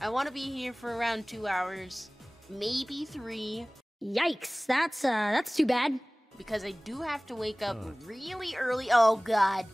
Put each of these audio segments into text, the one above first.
I want to be here for around two hours, maybe three, Yikes, that's uh that's too bad. because I do have to wake up really early. Oh God,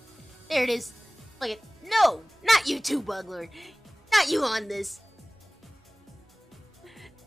there it is. Look at no, not you too, Bugler. Not you on this.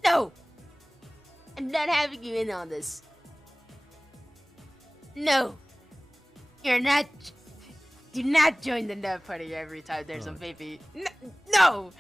No, I'm not having you in on this. No, you're not. Do not join the nut party every time there's a baby. N- No.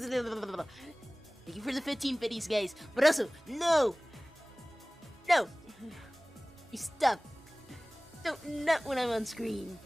Thank you for the 15 biddies, guys. But also, no. No. You stop. Don't nut when I'm on screen.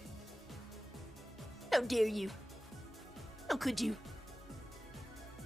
How dare you? How could you?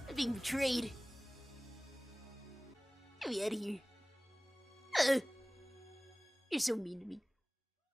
I'm being betrayed. Get me out of here. Ugh. You're so mean to me.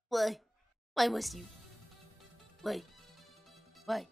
Why? Why must you? Why? Why?